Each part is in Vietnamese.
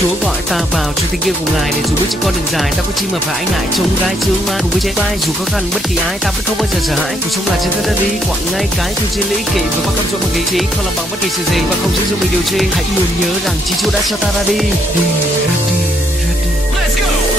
Chúa gọi ta vào cho tình yêu của Ngài để dù bước trên con đường dài ta có chi mà phải ngại trông gai dương man cùng với trái vai. Dù khó khăn bất kỳ ai ta vẫn không bao giờ sợ hãi. Cuộc sống là trên ta đi quặng ngay cái từ trên lý kỵ và bắt cam dỗ bằng ý chí. Không làm bằng bất kỳ sự gì và không giữ dùng mình điều chi. Hãy luôn nhớ rằng chính Chúa đã cho ta ra đi. Đi ra đi ra đi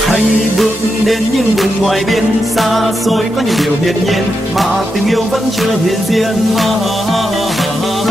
hãy bước đến những vùng ngoài biên xa xôi có những điều hiển nhiên mà tình yêu vẫn chưa hiện diện.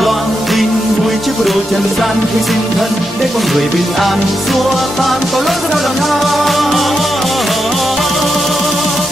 Loan tin của đồ trần gian khi xin thân, để con người bình an. Xua tan có lỗi của đau lòng tha.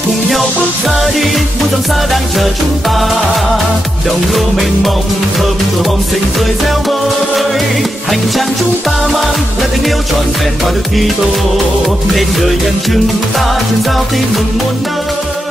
Cùng nhau bước ra đi, muôn dặm xa đang chờ chúng ta. Đồng lúa mênh mông, thơm từ bông xinh tươi reo mới. Hành trang chúng ta mang, là tình yêu trọn vẹn qua đức Kitô nên đời nhân chứng ta truyền giao tin mừng muôn nơi.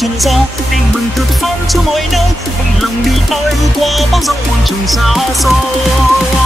Trần gian tình mừng thực phong cho mỗi nơi. Vững lòng đi tới qua bao dòng muôn trùng xa xôi.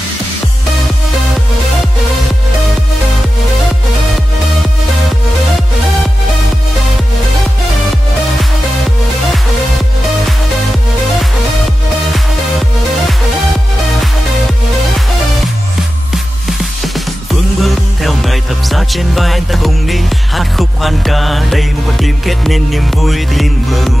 Trên vai anh ta cùng đi. Hát khúc hoan ca, đây một con tim kết nên niềm vui tin mừng.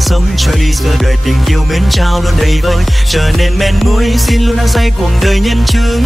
Sống cho đi giữa đời tình yêu mến trao luôn đầy vơi, trở nên men muối xin luôn đang say cuộc đời nhân chứng.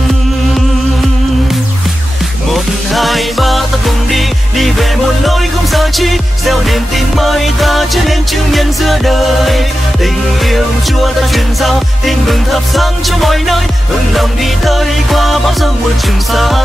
Một, hai, ba, ta cùng đi đi về một lối không sợ chi, gieo niềm tin mới, ta trở nên chứng nhân giữa đời. Tình yêu chúa ta truyền giao, tin mừng thập sáng cho mọi nơi hưng lòng đi tới qua bão giông muôn trường xa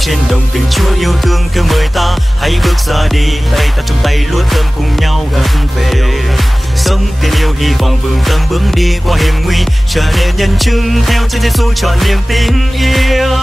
trên đồng tình chúa yêu thương kêu mời ta, hãy bước ra đi. Tay ta trong tay lúa thơm cùng nhau gần về. Sống tình yêu, hy vọng vững tâm bước đi qua hiểm nguy, trở nên nhân chứng theo chân Giêsu chọn niềm tin yêu.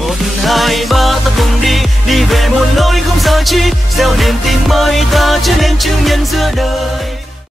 Một, hai, ba, ta cùng đi đi về một lối không sợ chi. Gieo niềm tin mới, ta trở nên chứng nhân giữa đời.